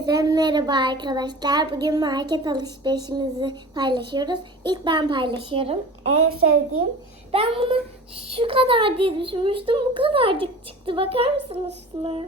Herkese merhaba arkadaşlar. Bugün market alışverişimizi paylaşıyoruz. İlk ben paylaşıyorum. En sevdiğim. Ben bunu şu kadar diye düşünmüştüm. Bu kadarcık çıktı. Bakar mısınız şuna?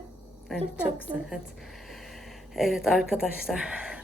Evet, Çok çok, tatlı. sıhhat. Evet arkadaşlar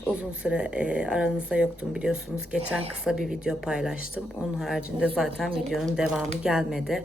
uzun süre e, aranızda yoktum biliyorsunuz. Geçen kısa bir video paylaştım. Onun haricinde zaten videonun devamı gelmedi.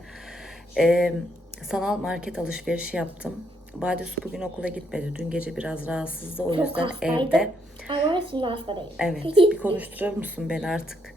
E, sanal market alışverişi yaptım. Badesu bugün okula gitmedi. Dün gece biraz rahatsızdı. O Çok yüzden hastaydım. evde. Ama şimdi hasta değil. Evet bir konuşturur musun beni artık?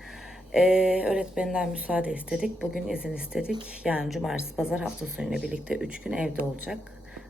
Ee, öğretmeninden müsaade istedik. Bugün izin istedik. Yani cumartesi pazar hafta sonuyla birlikte 3 gün evde olacak.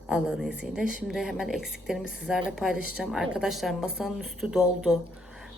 Allah'ın izniyle. Şimdi hemen eksiklerimi sizlerle paylaşacağım. Arkadaşlar masanın üstü doldu.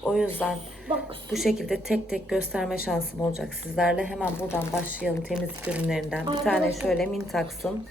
O yüzden Bak bu şekilde tek tek gösterme şansım olacak sizlerle. Hemen buradan başlayalım temizlik ürünlerinden. Bir tane Arkadaşlar- şöyle Mintax'ın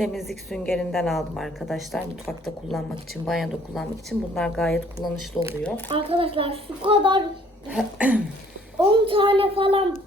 temizlik süngerinden aldım arkadaşlar. Mutfakta kullanmak için, banyoda kullanmak için. Bunlar gayet kullanışlı oluyor. arkadaşlar şu kadar 10 tane falan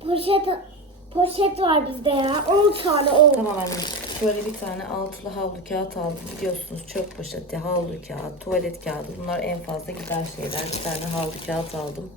poşet poşet var bizde ya. 10 tane 10. Tamam anne. Şöyle bir tane altılı havlu kağıt aldım. Biliyorsunuz çöp poşeti, havlu kağıt, tuvalet kağıdı. Bunlar en fazla giden şeyler. Bir tane havlu kağıt aldım.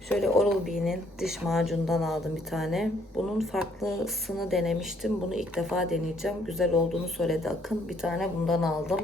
Şöyle Oral-B'nin diş macundan aldım bir tane. Bunun farklısını denemiştim. Bunu ilk defa deneyeceğim. Güzel olduğunu söyledi Akın. Bir tane bundan aldım.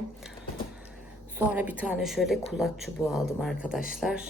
Sonra bir tane şöyle kulak çubuğu aldım arkadaşlar.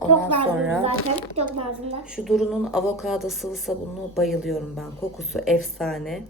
Çok Ondan lazım sonra zaten. Çok şu Duru'nun avokado sıvı sabununu bayılıyorum ben. Kokusu efsane.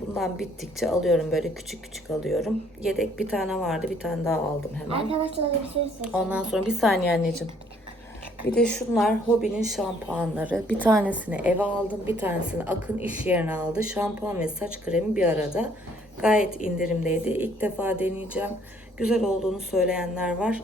Bundan bittikçe alıyorum böyle küçük küçük alıyorum. Yedek bir tane vardı bir tane daha aldım hemen. Arkadaşlar bir şey söyleyeceğim. Ondan sonra bir saniye anneciğim. Bir de şunlar Hobie'nin şampuanları. Bir tanesini eve aldım. Bir tanesini Akın iş yerine aldı. Şampuan ve saç kremi bir arada. Gayet indirimdeydi. İlk defa deneyeceğim. Güzel olduğunu söyleyenler var.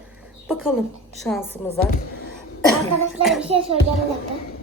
Bakalım şansımıza. Arkadaşlar bir şey söyleyeceğim.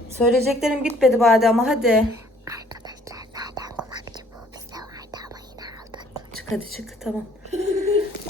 Söyleyeceklerim bitmedi bari ama hadi. Arkadaşlar zaten kulak çubuğu bizde vardı ama yine aldık. Çık hadi çık tamam.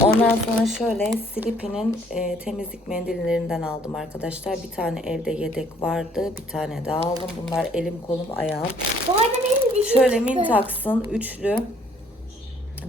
Ondan sonra şöyle Sleepy'nin e, temizlik mendillerinden aldım arkadaşlar. Bir tane evde yedek vardı. Bir tane daha aldım. Bunlar elim kolum ayağım. Bu arada benim dişim Şöyle çıktı. Mintax'ın üçlü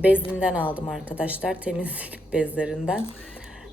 bezinden aldım arkadaşlar. Temizlik bezlerinden.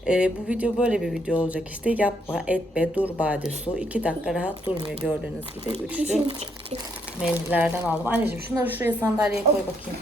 E, bu video böyle bir video olacak işte. Yapma, etme, dur bade su. İki dakika rahat durmuyor gördüğünüz gibi. Üçlü Dişim çıktı. mendillerden aldım. Anneciğim şunları şuraya sandalyeye koy bakayım.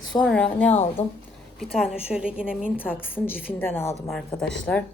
Sonra ne aldım? Bir tane şöyle yine Mintax'ın cifinden aldım arkadaşlar.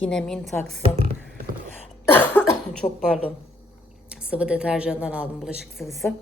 Yine Mintax'ın çok pardon sıvı deterjandan aldım bulaşık sıvısı.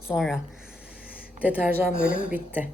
Sonra deterjan bölümü bitti.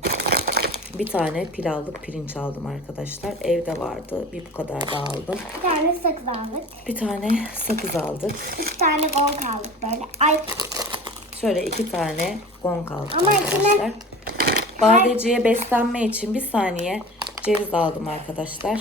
Bir tane pilavlık pirinç aldım arkadaşlar. Evde vardı. Bir bu kadar da aldım. Bir tane sakız aldık. Bir tane sakız aldık. İki tane gol aldık böyle. Ay Şöyle iki tane gong aldım Ama arkadaşlar. içine- Badeciye beslenme için bir saniye ceviz aldım arkadaşlar.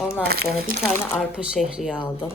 Ondan sonra bir tane arpa şehriye aldım.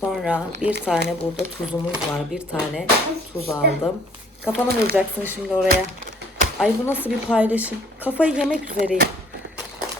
Sonra bir tane burada tuzumuz var. Bir tane tuz aldım. Kafanı vuracaksın şimdi oraya. Ay bu nasıl bir paylaşım? Kafayı yemek üzereyim.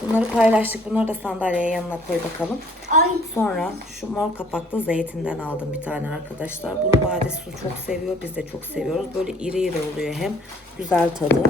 Bunları paylaştık. Bunları da sandalyeye yanına koy bakalım. ay Sonra şu mor kapaklı zeytinden aldım bir tane arkadaşlar. Bunu Badesu çok seviyor. Biz de çok seviyoruz. Böyle iri iri oluyor hem. Güzel tadı.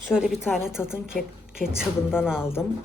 Şöyle bir tane tatın ke ketçabından aldım.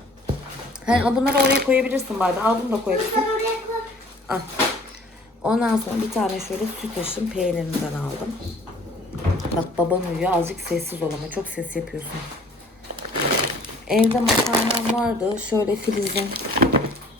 Ama bunları oraya koyabilirsin Bade. Al bunu da koyabilirsin. sen oraya koy. Al. Ondan sonra bir tane şöyle sütaşın peynirinden aldım. Bak baban uyuyor. Azıcık sessiz ol ama çok ses yapıyorsun. Evde makarnam vardı. Şöyle Filiz'in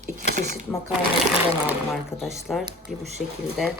iki çeşit makarnasından aldım arkadaşlar. Bir bu şekilde.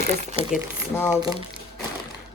Bir de spagettisini aldım.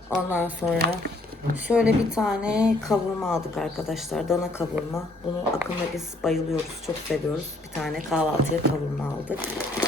Ondan sonra şöyle bir tane kavurma aldık arkadaşlar. Dana kavurma. Bunu Akın'la biz bayılıyoruz. Çok seviyoruz. Bir tane kahvaltıya kavurma aldık.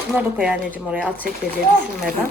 Bunları da koy anneciğim oraya. At çek diye düşünmeden.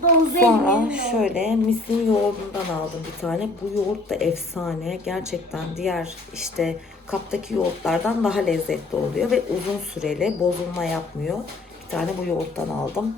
Sonra şöyle misin yoğurdundan aldım bir tane. Bu yoğurt da efsane. Gerçekten diğer işte kaptaki yoğurtlardan daha lezzetli oluyor ve uzun süreli bozulma yapmıyor. Bir tane bu yoğurttan aldım.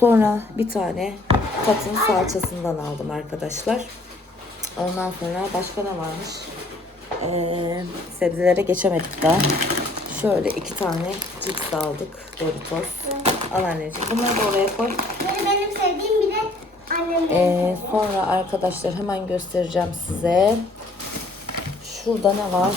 Sonra bir tane tatın salçasından aldım arkadaşlar. Ondan sonra başka ne varmış? Ee, sebzelere geçemedik daha. Şöyle iki tane cips aldık. Doritos. Al anneciğim. Bunları da oraya koy. Böyle benim sevdiğim bir de annemin Ee, sonra arkadaşlar hemen göstereceğim size. Şurada ne var?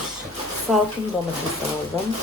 Salkım domates aldım.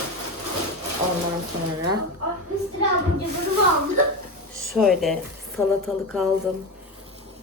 Ondan sonra Ah, abur cuburumu aldım. şöyle salatalık aldım.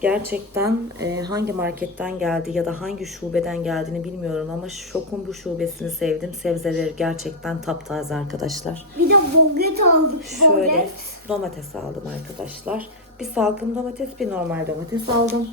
Gerçekten e, hangi marketten geldi ya da hangi şubeden geldiğini bilmiyorum ama Şok'un bu şubesini sevdim. Sebzeleri gerçekten taptaze arkadaşlar. Bir de boget aldık. Şöyle Boget. domates aldım arkadaşlar. Bir salkım domates, bir normal domates aldım.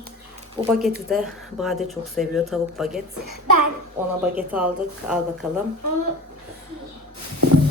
Bu bageti de Bade çok seviyor. Tavuk baget. Ben Ona baget aldık. Al bakalım.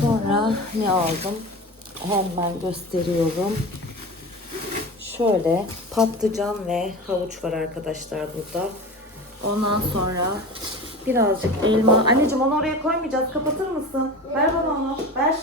Sonra ne aldım? Hemen gösteriyorum. Şöyle patlıcan ve havuç var arkadaşlar burada. Ondan sonra birazcık elma. Anneciğim onu oraya koymayacağız. Kapatır mısın? Ver bana onu. Ver.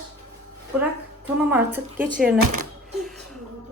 Bırak. Tamam artık. Geç yerine.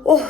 Oh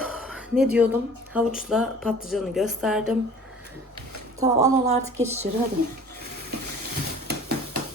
ne diyordum? Havuçla patlıcanı gösterdim. Tamam al onu artık geç içeri hadi.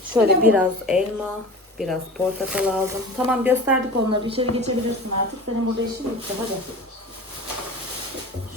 Şöyle biraz elma, biraz portakal aldım. Tamam gösterdik onları. İçeri geçebilirsin artık. Senin burada işin bitti. Hadi.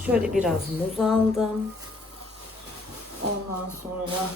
Şöyle biraz muz aldım. Ondan sonra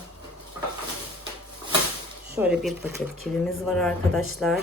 şöyle bir paket kivimiz var arkadaşlar.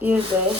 Bir de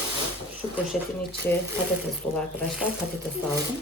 şu poşetin içi patates dolu arkadaşlar. Patates aldım.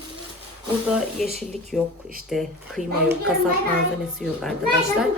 Burada yeşillik yok, işte kıyma yok, kasap malzemesi yok arkadaşlar.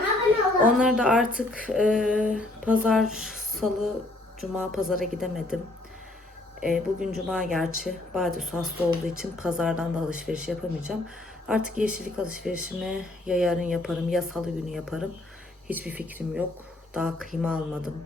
Onları da artık e, pazar, salı, cuma pazara gidemedim. E, bugün cuma gerçi. Badus hasta olduğu için pazardan da alışveriş yapamayacağım. Artık yeşillik alışverişimi ya yarın yaparım ya salı günü yaparım. Hiçbir fikrim yok. Daha kıyma almadım.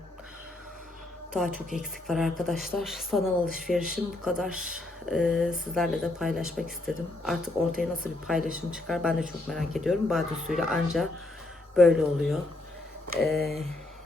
Daha çok eksik var arkadaşlar. Sanal alışverişim bu kadar. Ee, sizlerle de paylaşmak istedim. Artık ortaya nasıl bir paylaşım çıkar ben de çok merak ediyorum. Badüsüyle anca böyle oluyor. Ee,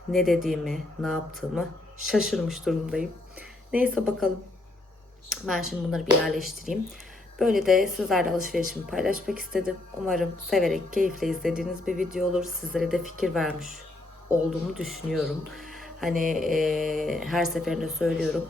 ne dediğimi, ne yaptığımı şaşırmış durumdayım. Neyse bakalım. Ben şimdi bunları bir yerleştireyim. Böyle de sizlerle alışverişimi paylaşmak istedim. Umarım severek, keyifle izlediğiniz bir video olur. Sizlere de fikir vermiş olduğumu düşünüyorum. Hani eee, her seferinde söylüyorum.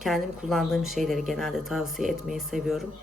Kendim kullandığım şeyleri genelde tavsiye etmeyi seviyorum.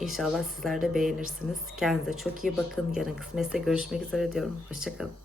İnşallah sizler de beğenirsiniz. Kendinize çok iyi bakın. Yarın kısmetse görüşmek üzere diyorum. Hoşçakalın.